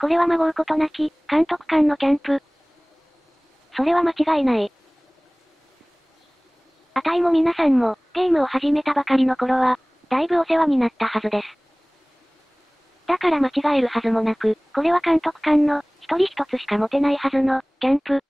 これはまごうことなき、監督官のキャンプ。それは間違いない。あたいも皆さんも、ゲームを始めたばかりの頃は、だいぶお世話になったはずです。だから間違えるはずもなく、これは監督官の、一人一つしか持てないはずの、キャンプ。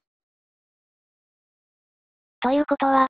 ということは、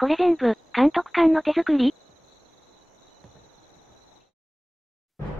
これ全部、監督官の手作り？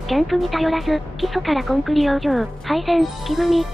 キャンプに頼らず、基礎からコンクリ養生、配線、木組み。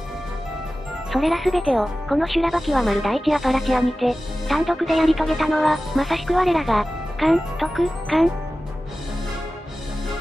それらすべてを、この修羅場きは丸第一アパラチアにて、単独でやり遂げたのは、まさしく我らが、監督官。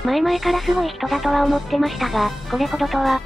前々からすごい人だとは思ってましたが、これほどとは。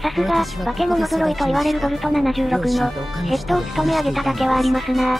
さすが、化け物揃いと言われるボルト76の、ヘッドを務め上げただけはありますなあ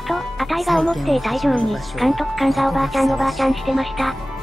と、あたいが思っていた以上に、監督官がおばあちゃんおばあちゃんしてました。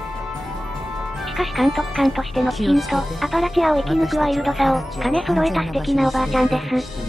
しかし監督官としての気品と、アパラチアを生き抜くワイルドさを、兼ね揃えた素敵なおばあちゃんです。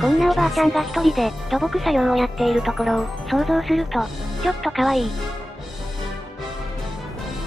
こんなおばあちゃんが一人で、土木作業をやっているところを、想像すると、ちょっと可愛い。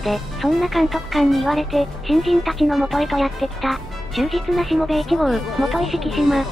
で、そんな監督官に言われて、新人たちの元へとやってきた、忠実なしもべ1号、元石木島。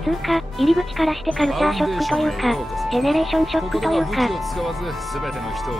つうか、入り口からしてカルチャーショックというか、ジェネレーションショックというか、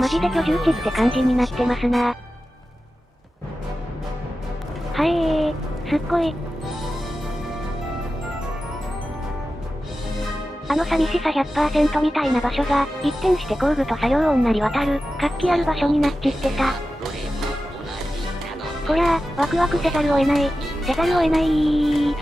マジで居住地って感じになってますな。はいー、すっごい。あの寂しさ100%みたいな場所が、一転して工具と作業音なり渡る、活気ある場所になっちってさ。こりゃあ、ワクワクせざるを得ない、せざるを得ない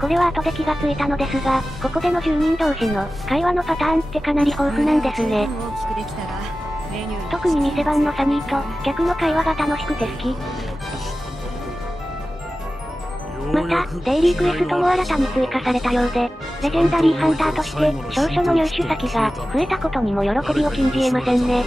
これは後で気がついたのですが、ここでの住人同士の会話のパターンってかなり豊富なんですね。特に店番のサニーと客の会話が楽しくて好き。また、デイリークエストも新たに追加されたようで、レジェンダリーハンターとして、少々の入手先が増えたことにも喜びを禁じ得ませんね。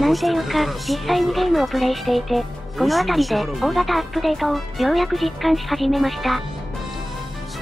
なんていうか、実際にゲームをプレイしていて、この辺りで、大型アップデートを、ようやく実感し始めました。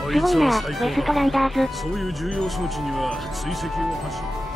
すごいな、ウエストランダーズ。そういう重要装置には追跡を発し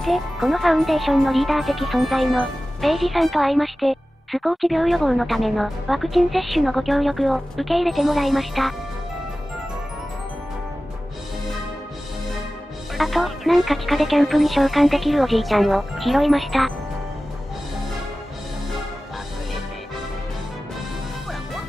して、このファウンデーションのリーダー的存在の、ペイジさんと会いまして、スコーチ病予防のためのワクチン接種のご協力を受け入れてもらいました。あと、なんか地下でキャンプに召喚できるおじいちゃんを拾いました。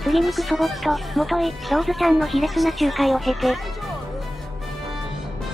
次にクソボット、元井、ローズちゃんの卑劣な仲介を経て、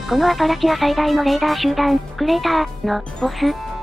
このアパラチア最大のレーダー集団、クレーターのボス、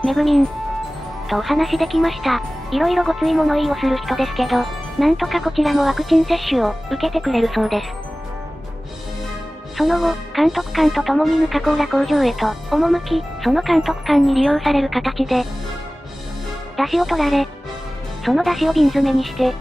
メグミン、とお話できました。いろいろごつい物言いをする人ですけど、なんとかこちらもワクチン接種を受けてくれるそうです。その後、監督官と共にヌカコーラ工場へと、赴き、その監督官に利用される形で、出汁を取られ、その出汁を瓶詰めにして、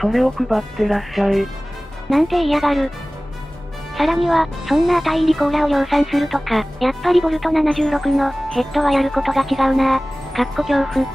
それを配ってらっしゃい。なんて嫌がる。さらには、そんな値入りコーラを量産するとか、やっぱりボルト76のヘッドはやることが違うな。かっこ恐怖。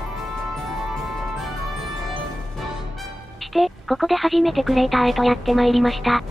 して、ここで初めてクレーターへとやってまいりました。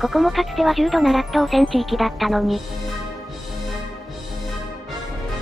ここもかつては重度なラット汚染地域だったのに。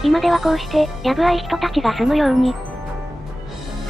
今ではこうして、やぶあい人たちが住むように。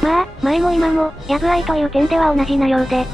まあ、前も今も、やぶあいという点では同じなようで。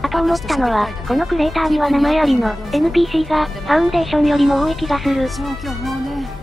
あと思ったのは、このクレーターには名前ありの、NPC が、ファウンデーションよりも多い気がする。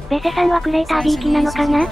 ベセさんはクレーター B 機なのかな？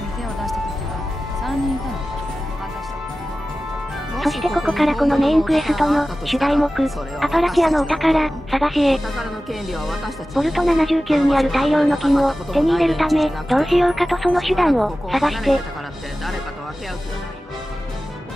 そしてここからこのメインクエストの、主題目、アパラチアのお宝、探しへ。ボルト79にある大量の金を手に入れるため、どうしようかとその手段を探して、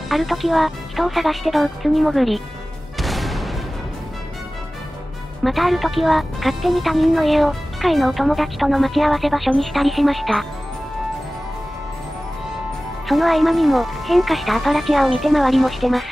ある時は、人を探して洞窟に潜り、またある時は、勝手に他人の家を、機械のお友達との待ち合わせ場所にしたりしました。その合間にも、変化したアパラチアを見て回りもしてます。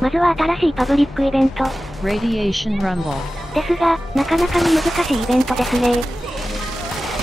まずは新しいパブリックイベント。Radiation Rumble. ですが、なかなかに難しいイベントですね。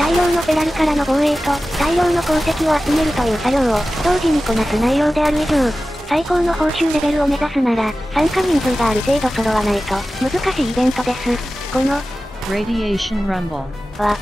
大量のフェラルからの防衛と、大量の鉱石を集めるという作業を、同時にこなす内容である以上、最高の報酬レベルを目指すなら、参加人数がある程度揃わないと、難しいイベントです。この、Radiation Rumble. は、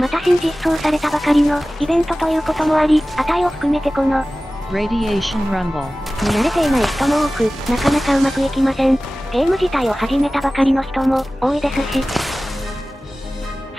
また新実装されたばかりの、イベントということもあり、値を含めてこの、Radiation Rumble. に慣れていない人も多く、なかなかうまくいきません。ゲーム自体を始めたばかりの人も、多いですし。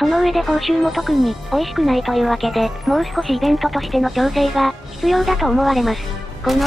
その上で報酬も特に、美味しくないというわけで、もう少しイベントとしての調整が、必要だと思われます。この、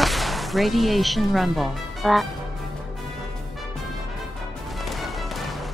Radiation Rumble. は。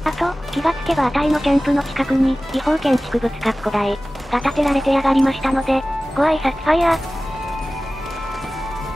あと、気がつけば値のキャンプの近くに、違法建築物かっこ台、が建てられてやがりましたので、ご挨拶ファイヤー。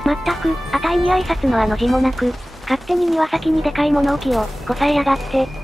まったく、値に挨拶のあの字もなく、勝手に庭先にでかい物置を、こさえやがって。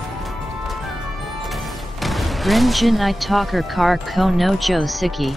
Rinjin I Talker Kar Ko no Jo Siki.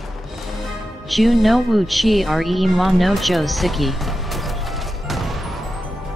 Ju no Wu Chi Re Ma no Jo Siki.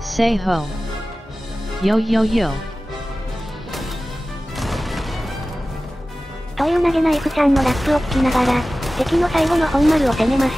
Say ho. Yo yo yo. という投げナイフちゃんのラップを聞きながら、敵の最後の本丸を攻めます。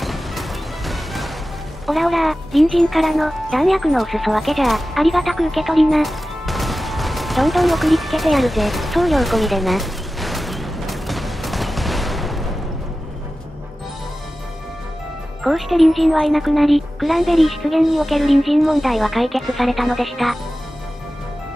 オラオラ隣人からの弾薬のお裾分けじゃあ、ありがたく受け取りな。どんどん送りつけてやるぜ、送料込みでな。こうして隣人はいなくなり、クランベリー出現における隣人問題は解決されたのでした。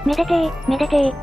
めでてー、めでてー。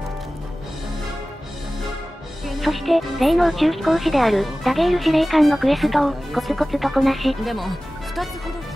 そして、例の宇宙飛行士である、ダゲール司令官のクエストを、コツコツとこなし、でも、二つほど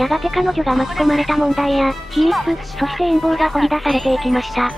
やがて彼女が巻き込まれた問題や、秘密、そして陰謀が掘り出されていきました。あ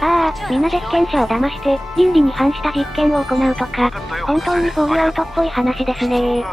あ、皆実験者を騙して、倫理に反した実験を行うとか、本当にフォールアウトっぽい話ですね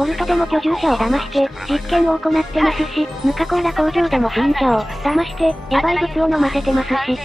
ボルトでも居住者を騙して、実験を行ってますし、ヌカコーラ工場でも信者を騙して、ヤバい物を飲ませてますし、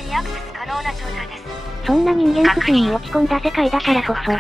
そんな人間不信に落ち込んだ世界だからこそ、あ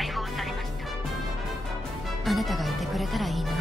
なたがいてくれたらいいな。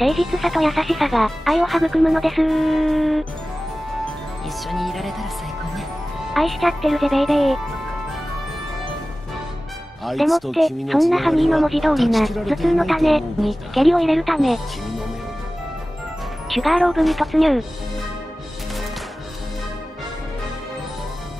誠実さと優しさが、愛を育むのです一緒にいられたら最高ね。愛しちゃってるぜベイベー。でもって、そんなハニーの文字通りな、頭痛の種、に、蹴りを入れるため、シュガーローブに突入。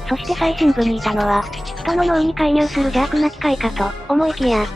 そして最深部にいたのは、人の脳に介入する邪悪な機械かと、思いきや、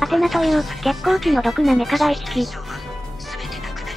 アテナという、結構気の毒なメカ外識。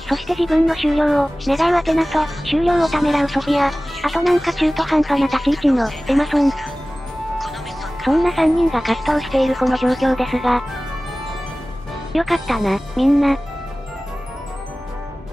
そして自分の終了を、願うアテナと、終了をためらうソフィア。あとなんか中途半端な立ち位置の、エマソン。そんな3人が葛藤しているこの状況ですが。よかったな、みんな。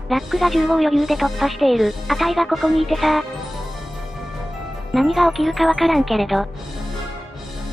ラックが15を余裕で突破している、あたいがここにいてさ。何が起きるかわからんけれど。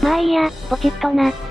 まあいいや、ポチッとな。プロ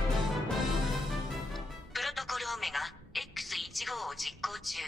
トコルオメガ X15 を実行中。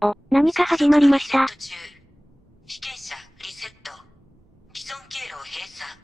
お、何か始まりましたリ。セット中被験者リセット。既存経路を閉鎖。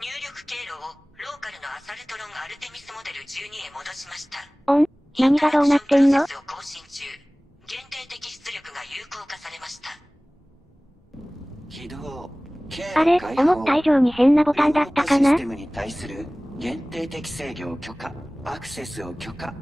入力経路をローカルのアサルトロンアルテル12へ戻しました。おん何がどうなってんの？限定的出力が有効化されました。起動あれ、思った以上に変なボタンだったかな？システムに対する限定的制御を許可アクセスを許可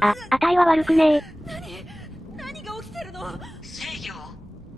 あ、あたいは悪くねえ。何が起きてるの制御を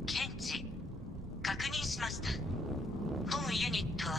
検知。確認しました。本ユニットは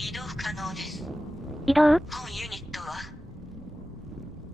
移動可能です。移動？本ユニットは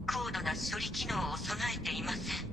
高度な処理機能を備えていません。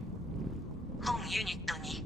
本ユニットに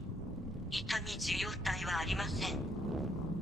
痛み受容体はありません。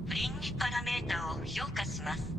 倫理パラメータを評価します。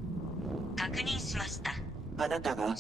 確認しました。あなたが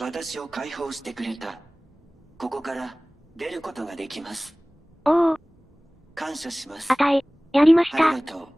私を解放してくれた。ここから出ることができます。おお、感謝します。あたい、やりましありた。がとう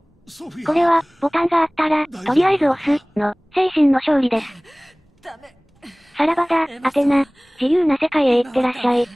これは、ボタンがあったら、とりあえず押す、の、精神の勝利です。さらばだ、アテナ。自由な世界へ行ってらっしゃい。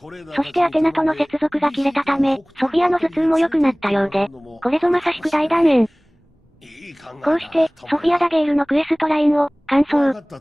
そしてアテナとの接続が切れたため、ソフィアの頭痛も良くなったようで、これぞまさしく大団円。こうして、ソフィア・ダゲールのクエストラインを、完走。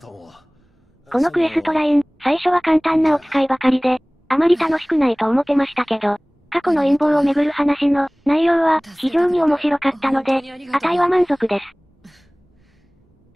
このクエストライン、最初は簡単なお使いばかりで、あまり楽しくないと思ってましたけど、過去の陰謀をめぐる話の内容は非常に面白かったので、私は満足です。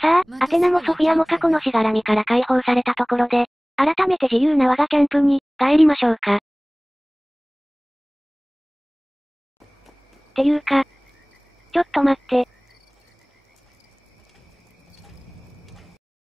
さあ、アテナもソフィアも過去のしがらみから解放されたところで、改めて自由な我がキャンプに帰りましょうか。っていうか、ちょっと待って。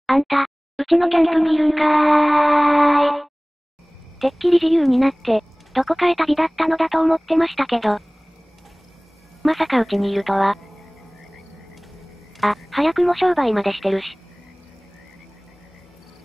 あんた、うちのキャンプにいるんかーい。てっきり自由になって、どこかへ旅立ったのだと思ってましたけど。まさかうちにいるとは。あ、早くも商売までしてるし。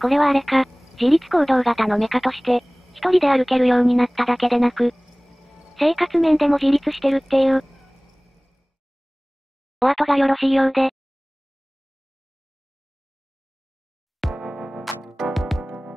これはあれか、自立行動型のメカとして、一人で歩けるようになっただけでなく、生活面でも自立してるっていう。お後がよろしいようで。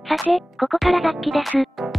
さて、ここから雑記です。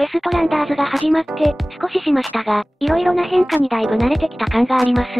ウエストランダーズが始まって少ししましたが、色々な変化にだいぶ慣れてきた感があります。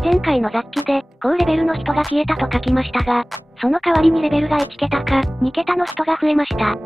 前回の雑記で、高レベルの人が消えたと書きましたが、その代わりにレベルが1桁か、2桁の人が増えました。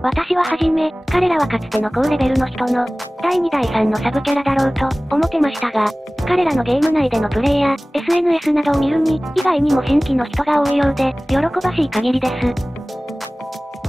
私ははじめ、彼らはかつての高レベルの人の、第2第3のサブキャラだろうと、思ってましたが、彼らのゲーム内でのプレイや、SNS などを見るに、以外にも新規の人が多いようで、喜ばしい限りです。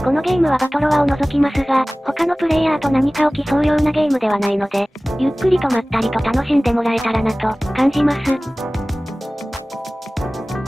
このゲームはバトロワを除きますが、他のプレイヤーと何かを競うようなゲームではないので、ゆっくりとまったりと楽しんでもらえたらなと、感じます。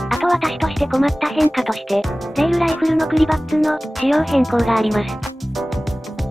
あと私として困った変化として、レールライフルのクリバッツの仕様変更があります。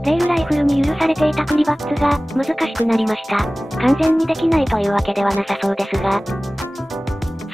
レールライフルに許されていたクリバッツが難しくなりました。完全にできないというわけではなさそうですが。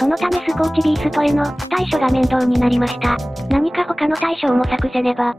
そのためスコーチビーストへの対処が面倒になりました。何か他の対処を模索せねば。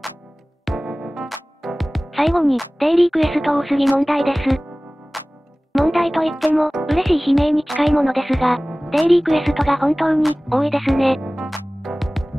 最後に、デイリークエスト多すぎ問題です。問題といっても、嬉しい悲鳴に近いものですが、デイリークエストが本当に多いですね。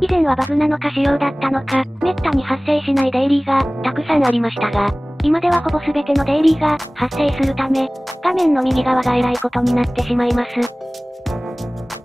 以前はバグなのか仕様だったのか、めったに発生しないデイリーがたくさんありましたが、今ではほぼ全てのデイリーが発生するため、画面の右側が偉いことになってしまいます。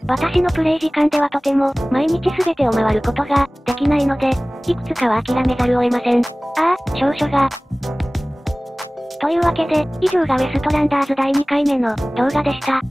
私のプレイ時間ではとても、毎日全てを回ることができないので、いくつかは諦めざるを得ません。ああ、少々が。というわけで、以上がウエストランダーズ第2回目の動画でした。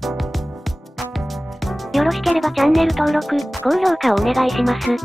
よろしければチャンネル登録、高評価をお願いします。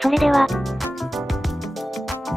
それでは、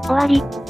終わり。